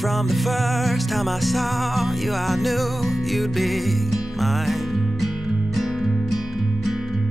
From the first time I saw you, I knew you'd be mine.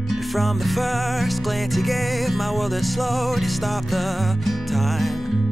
And from the first glance you gave, my world had slowed, you stopped the time.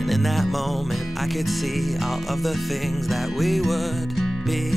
And in that moment, I could see all of the things that we would be.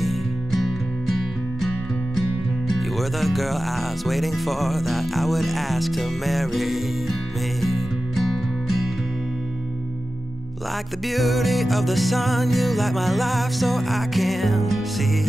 You were the girl I was waiting for, that I would ask to marry Like the beauty of the sun, you light my life so I can see.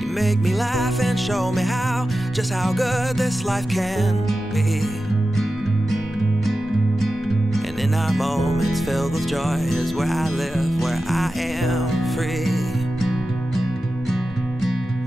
You make me laugh and show me how, just how good this life can be. And in our moments filled with joy is where I live, where I am free.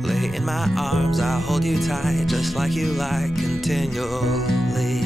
Lay in my arms, I'll hold you tight, just like you like, continually.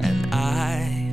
And I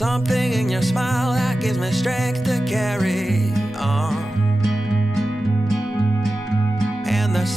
something in your smile that gives me strength to carry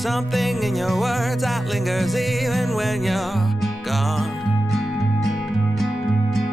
something in your words that lingers even when you're gone.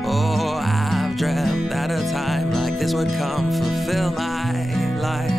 Oh, I've dreamt that a time like this would come, fulfill my life.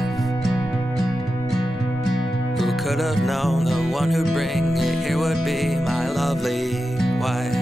Who could have known the one who'd bring it here would be my lovely wife?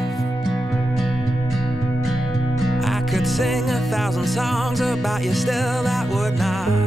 I could sing a thousand songs about you still, that would not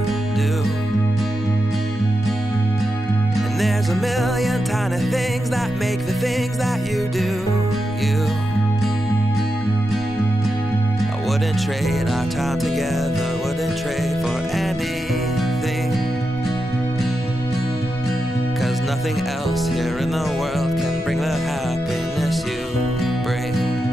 million tiny things that make the things that you do, you. I wouldn't trade our time together, wouldn't trade for anything. Cause nothing else here in the world can bring the happiness